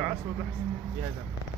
اسود احسن يا هذه